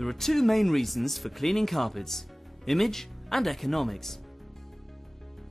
There are two main reasons for cleaning carpets, image and economics.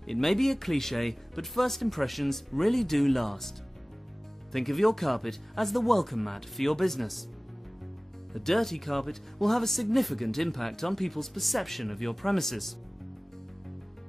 It may be a cliche, but first impressions really do last. Think of your carpet as the welcome mat for your business. A dirty carpet will have a significant impact on people's perception of your premises.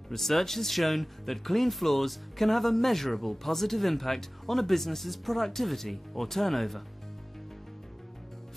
Research has shown that clean floors can have a measurable positive impact on a business's productivity or turnover.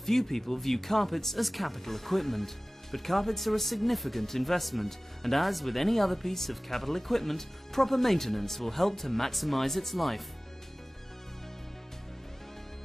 Few people view carpets as capital equipment, but carpets are a significant investment, and as with any other piece of capital equipment, proper maintenance will help to maximise its life.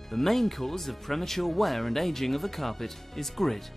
The main cause of premature wear and aging of a carpet is grit.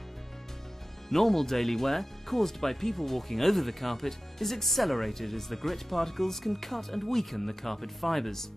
Normal daily wear, caused by people walking over the carpet, is accelerated as the grit particles can cut and weaken the carpet fibres.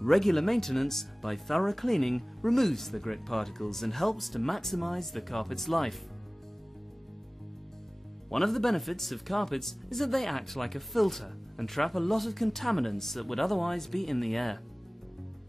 Regular maintenance, by thorough cleaning, removes the grit particles and helps to maximise the carpet's life. One of the benefits of carpets is that they act like a filter and trap a lot of contaminants that would otherwise be in the air.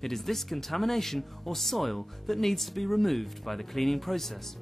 It is this contamination or soil that needs to be removed by the cleaning process.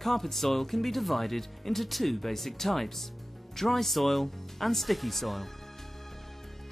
Carpet soil can be divided into two basic types, dry soil and sticky soil.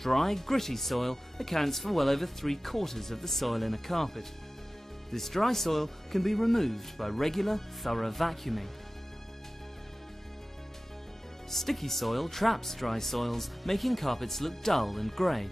Dry, gritty soil accounts for well over three quarters of the soil in a carpet. This dry soil can be removed by regular, thorough vacuuming. Sticky soil traps dry soils, making carpets look dull and grey.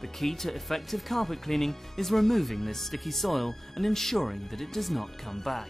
The key to effective carpet cleaning is removing this sticky soil and ensuring that it does not come back.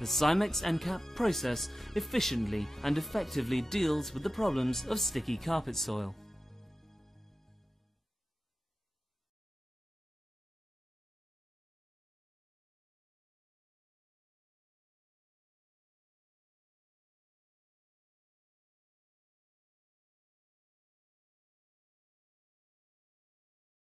The Cimex Encap process efficiently and effectively deals with the problems of sticky carpet soil.